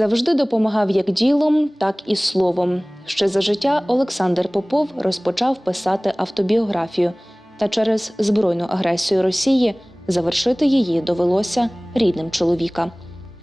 Завжди допомагав як ділом, так і словом. Ще за життя Олександр Попов розпочав писати автобіографію, та через збройну агресію Росії завершити її довелося рідним чоловіка.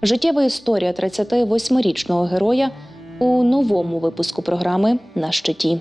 Життєва історія 38-річного героя у новому випуску програми на щиті.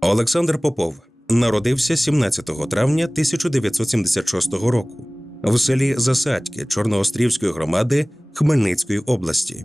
Олександр Попов народився 17 травня 1976 року в селі Засадьки Чорноострівської громади Хмельницької області.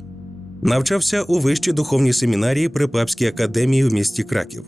Навчався у вищій духовній семінарії при Папській академії в місті Краків.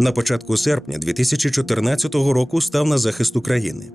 На початку серпня 2014 року став на захист України.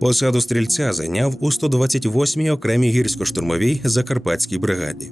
Посаду стрільця зайняв у 128-й окремій гірсько-штурмовій Закарпатській бригаді.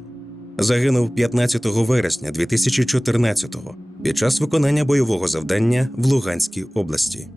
Загинув 15 вересня 2014-го під час виконання бойового завдання в Луганській області.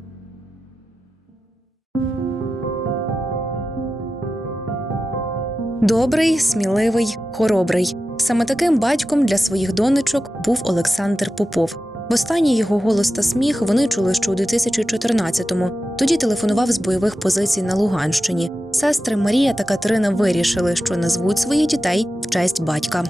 Добрий, сміливий, хоробрий. Саме таким батьком для своїх донечок був Олександр Попов. Востаннє його голос та сміх вони чули ще у 2014-му. Тоді телефонував з бойових позицій на Луганщині. Сестри Марія та Катерина вирішили, що назвуть своїх дітей в честь батька.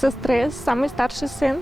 сестри, самий старший син,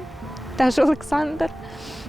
теж Олександр.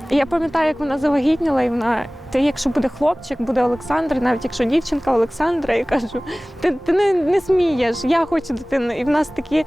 І я пам'ятаю, як вона завагітніла, і вона, ти якщо буде хлопчик, буде Олександр, навіть якщо дівчинка Олександра, я кажу, ти, ти не, не смієш, я хочу дитину. І в нас такі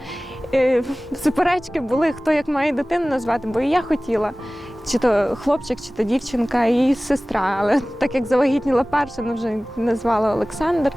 е, суперечки були, хто як має дитину назвати, бо і я хотіла. Чи то хлопчик, чи то дівчинка, і сестра. Але так як завагітніла перша, вона вже назвала Олександр.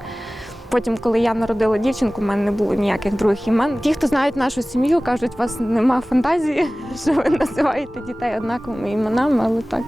Потім, коли я народила дівчинку, в мене не було ніяких других імен. Ті, хто знають нашу сім'ю, кажуть, у вас нема фантазії, що ви називаєте дітей однаковими іменами, але так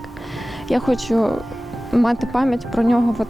я хочу мати пам'ять про нього. От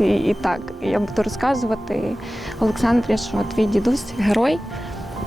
і, і так. І я буду розказувати Олександрі, що твій дідусь герой,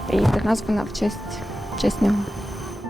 і для нас вона в честь, в честь нього.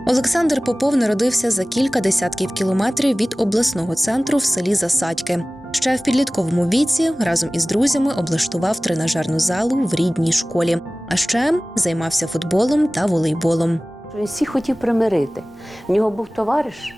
Олександр Попов народився за кілька десятків кілометрів від обласного центру в селі Засадьки. Ще в підлітковому віці разом із друзями облаштував тренажерну залу в рідній школі. А ще займався футболом та волейболом. Він всіх хотів примирити. В нього був товариш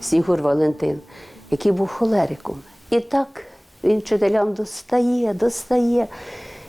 Снігур Валентин, який був холериком. І так він вчителям достає, достає.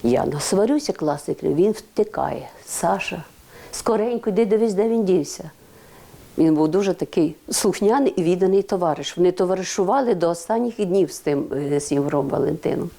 Я насварюся класиків, він втикає. Саша, скоренько, йди дивись, де він дівся. Він був дуже такий слухняний і відданий товариш. Вони товаришували до останніх днів з тим е, Снігуром Валентином.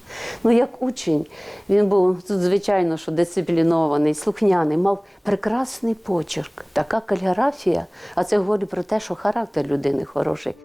Ну, як учень, він був звичайно, що дисциплінований, слухняний, мав прекрасний почерк, така каліграфія. А це говорить про те, що характер людини хороший.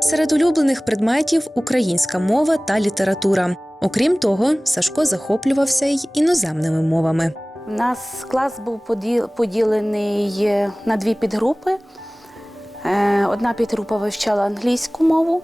Серед улюблених предметів українська мова та література. Окрім того, Сашко захоплювався й іноземними мовами. У нас клас був поділений е, на дві підгрупи. Е, Одна підгрупа вивчала англійську мову,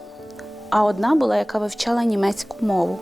а одна була, яка вивчала німецьку мову.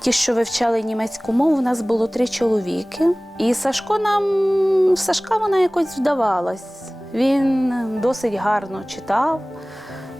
Ті, що вивчали німецьку мову, у нас було три чоловіки. І Сашко нам Сашка вона якось вдавалась. Він досить гарно читав,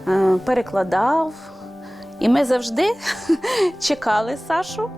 е, перекладав. І ми завжди чекали Сашу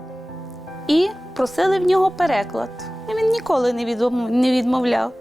і просили в нього переклад. І він ніколи не не відмовляв.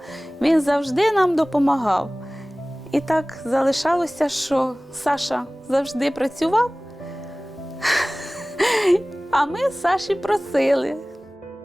Він завжди нам допомагав. І так залишалося, що Саша завжди працював, а ми Саші просили.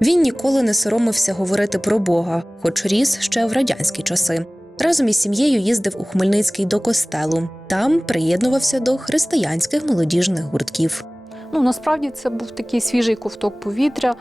Він ніколи не соромився говорити про Бога, хоч ріс ще в радянські часи. Разом із сім'єю їздив у Хмельницький до костелу. Там приєднувався до християнських молодіжних гуртків. Ну, насправді це був такий свіжий ковток повітря.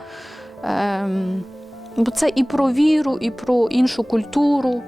Ем, бо це і про віру, і про іншу культуру.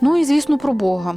Ну і, звісно, про Бога.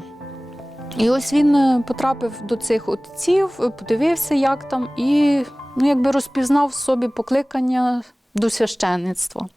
І ось він е, потрапив до цих отців, е, подивився, як там, і ну, якби розпізнав в собі покликання до священництва.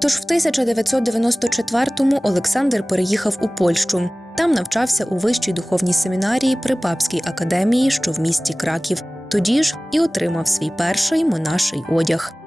Тож в 1994-му Олександр переїхав у Польщу. Там навчався у вищій духовній семінарії при Папській академії, що в місті Краків. Тоді ж і отримав свій перший монаший одяг.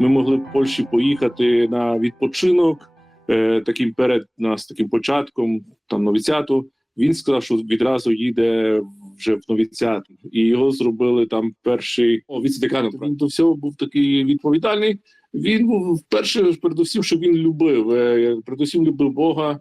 Ми могли в Польщі поїхати на відпочинок е, таким перед нас, таким початком там новіцяту. Він сказав, що відразу їде вже в новіцяту, і його зробили там перший о, віце-деканом. Він до всього був такий відповідальний. Він був вперше, передусім, що він любив. е, Передусім любив Бога,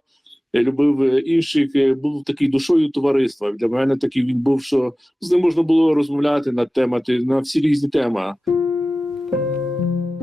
любив е, інших. Був такий душою товариства. Для мене такий він був, що з ним можна було розмовляти на темати на всі різні теми.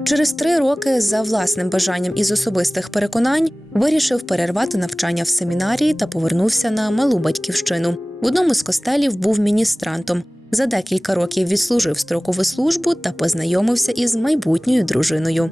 Через три роки, за власним бажанням із особистих переконань, вирішив перервати навчання в семінарії та повернувся на малу батьківщину. В одному з костелів був міністрантом. За декілька років відслужив строкову службу та познайомився із майбутньою дружиною.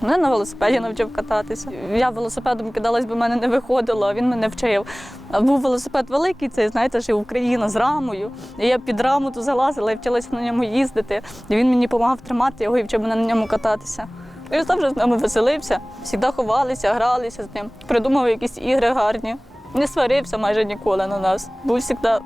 Мене на велосипеді навчив кататися. Я велосипедом кидалась, бо в мене не виходило, а він мене вчив. А був велосипед великий, цей, знаєте, ж Україна з рамою. І я під раму ту залазила і вчилася на ньому їздити. І він мені допомагав тримати його і вчив мене на ньому кататися. І завжди з нами веселився, завжди ховалися, гралися з ним, придумав якісь ігри гарні. Не сварився майже ніколи на нас. Був завжди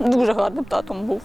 дуже гарним татом був.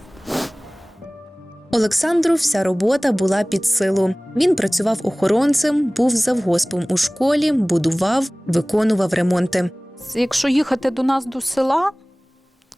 Олександру вся робота була під силу. Він працював охоронцем, був завгоспом у школі, будував, виконував ремонти. Якщо їхати до нас до села,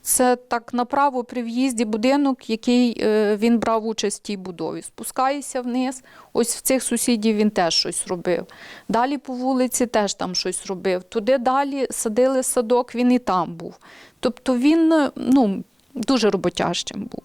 це так направо при в'їзді будинок, який е, він брав участь в тій будові. Спускаєшся вниз, ось в цих сусідів він теж щось робив. Далі по вулиці теж там щось робив. Туди далі садили садок, він і там був. Тобто він е, ну, дуже роботящим був.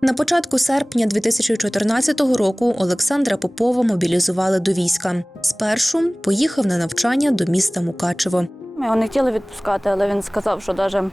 На початку серпня 2014 року Олександра Попова мобілізували до війська. Спершу поїхав на навчання до міста Мукачево. Ми його не хотіли відпускати, але він сказав, що навіть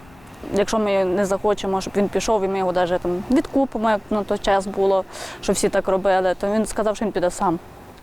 якщо ми не захочемо, щоб він пішов, і ми його навіть там відкупимо, як на той час було, що всі так робили, то він сказав, що він піде сам,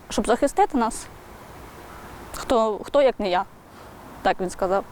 щоб захистити нас. Хто, хто як не я, так він сказав.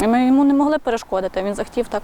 І ми йому не могли перешкодити, він захотів так.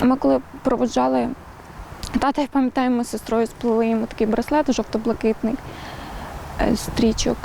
Ми коли проводжали тата, я пам'ятаю, ми з сестрою сплели йому такий браслет жовто-блакитний е, стрічок.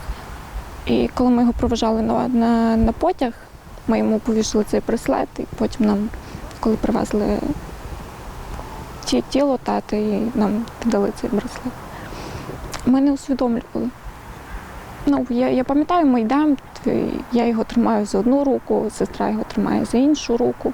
І коли ми його проважали на, на, на потяг, ми йому повішали цей браслет, і потім нам, коли привезли ті, тіло тати, і нам дали цей браслет. Ми не усвідомлювали. Ну, я, я пам'ятаю, ми йдемо, я його тримаю за одну руку, сестра його тримає за іншу руку.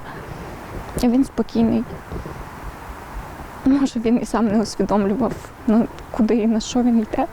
І він спокійний. Може, він і сам не усвідомлював, ну, куди і на що він йде.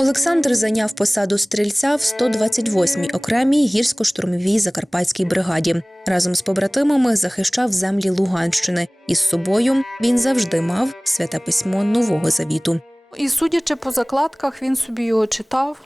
Олександр зайняв посаду стрільця в 128-й окремій гірсько-штурмовій закарпатській бригаді. Разом з побратимами захищав землі Луганщини. Із собою він завжди мав святе письмо Нового Завіту. І судячи по закладках, він собі його читав.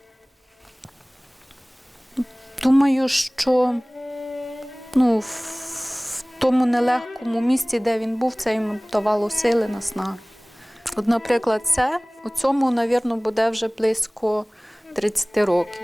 Думаю, що ну, тому нелегкому місці, де він був, це йому давало сили наснаги. От, наприклад, це у цьому, навірно, буде вже близько 30 років.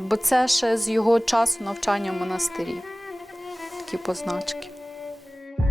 Бо це ще з його часу навчання в монастирі. Такі позначки.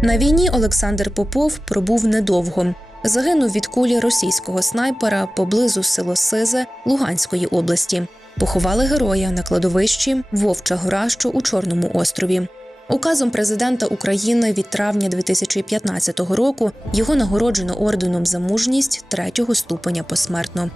На війні Олександр Попов пробув недовго. Загинув від кулі російського снайпера поблизу село Сизе Луганської області. Поховали героя на кладовищі Вовча Гора, що у Чорному острові. Указом президента України від травня 2015 року його нагороджено орденом за мужність третього ступеня посмертно.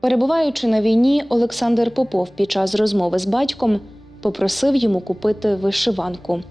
Перебуваючи на війні, Олександр Попов під час розмови з батьком попросив йому купити вишиванку.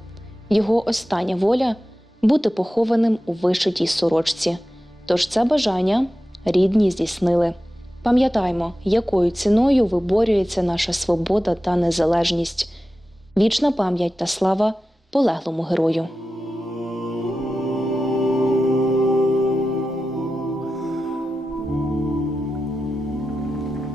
Його остання воля бути похованим у вишитій сорочці. Тож це бажання рідні здійснили. Пам'ятаймо, якою ціною виборюється наша свобода та незалежність. Вічна пам'ять та слава полеглому герою.